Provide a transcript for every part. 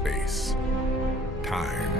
space, time,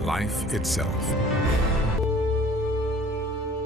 life itself.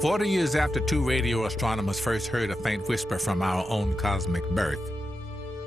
Forty years after two radio astronomers first heard a faint whisper from our own cosmic birth,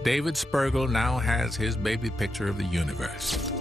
David Spergel now has his baby picture of the universe.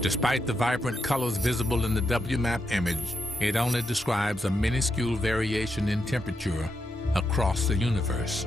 Despite the vibrant colors visible in the WMAP image, it only describes a minuscule variation in temperature across the universe.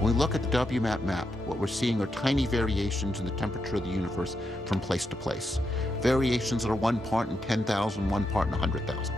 When we look at the WMAP map, what we're seeing are tiny variations in the temperature of the universe from place to place. Variations that are one part in 10,000, one part in 100,000.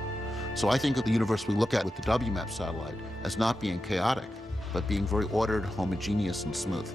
So I think of the universe we look at with the WMAP satellite as not being chaotic, but being very ordered, homogeneous, and smooth.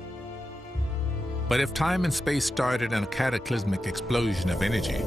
But if time and space started in a cataclysmic explosion of energy,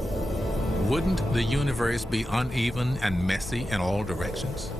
wouldn't the universe be uneven and messy in all directions?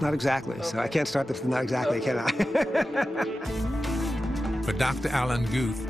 Not exactly. So I can't start this with not exactly, can I? For Dr. Alan Guth,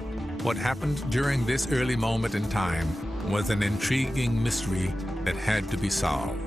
what happened during this early moment in time was an intriguing mystery that had to be solved.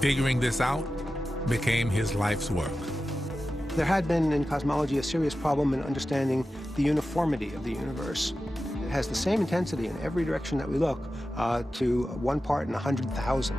Figuring this out became his life's work. There had been in cosmology a serious problem in understanding the uniformity of the universe. It has the same intensity in every direction that we look uh, to one part in a 100,000.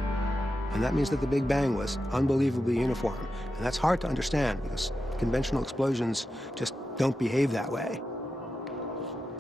And that means that the Big Bang was unbelievably uniform. And that's hard to understand because conventional explosions just don't behave that way.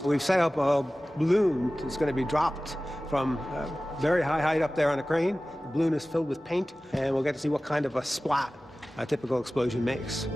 We've set up a balloon that's going to be dropped from a very high height up there on a crane. The balloon is filled with paint, and we'll get to see what kind of a splat a typical explosion makes.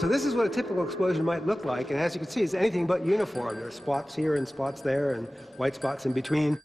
So this is what a typical explosion might look like, and as you can see, it's anything but uniform. There are spots here and spots there and white spots in between.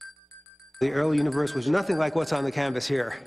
The early universe was nothing like what's on the canvas here.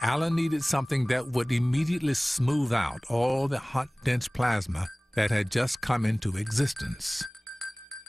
Alan needed something that would immediately smooth out all the hot, dense plasma that had just come into existence.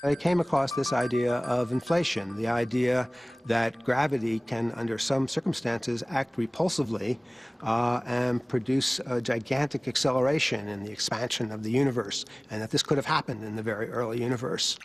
I came across this idea of inflation, the idea that gravity can, under some circumstances, act repulsively uh, and produce a gigantic acceleration in the expansion of the universe, and that this could have happened in the very early universe.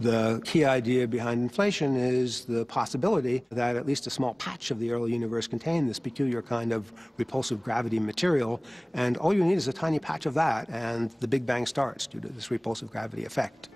The key idea behind inflation is the possibility that at least a small patch of the early universe contained this peculiar kind of repulsive gravity material, and all you need is a tiny patch of that, and the Big Bang starts due to this repulsive gravity effect.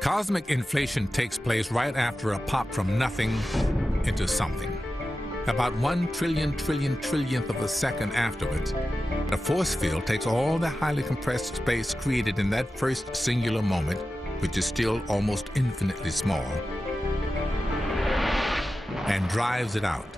Cosmic inflation takes place right after a pop from nothing into something. About one trillion trillion trillionth of a second afterwards, a force field takes all the highly compressed space created in that first singular moment, which is still almost infinitely small, and drives it out.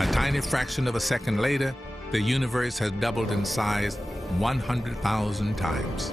A tiny fraction of a second later, the universe has doubled in size 100,000 times.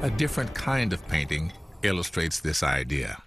A different kind of painting illustrates this idea.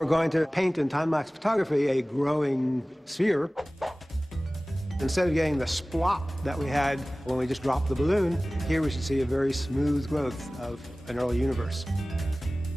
We're going to paint in time-lapse photography a growing sphere. Instead of getting the splot that we had when we just dropped the balloon, here we should see a very smooth growth of an early universe.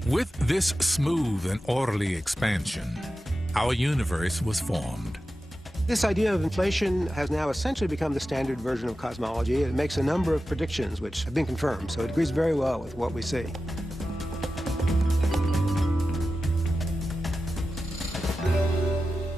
With this smooth and orderly expansion, our universe was formed. This idea of inflation has now essentially become the standard version of cosmology. It makes a number of predictions which have been confirmed, so it agrees very well with what we see.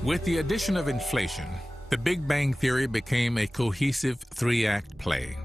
With the addition of inflation, the Big Bang Theory became a cohesive three-act play.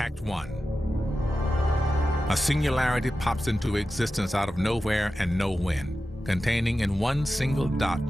Act 1. A singularity pops into existence out of nowhere and no when, containing in one single dot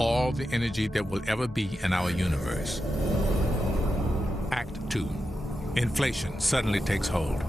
all the energy that will ever be in our universe. Act 2. Inflation suddenly takes hold.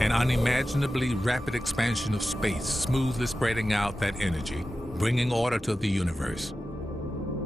An unimaginably rapid expansion of space, smoothly spreading out that energy, bringing order to the universe.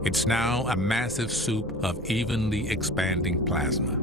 It's now a massive soup of evenly expanding plasma.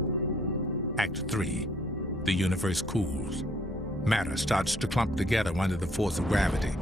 Act 3. The universe cools. Matter starts to clump together under the force of gravity,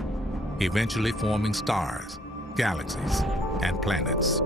eventually forming stars, galaxies, and planets.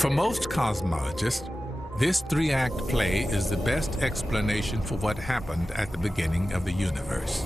For most cosmologists, this three-act play is the best explanation for what happened at the beginning of the universe.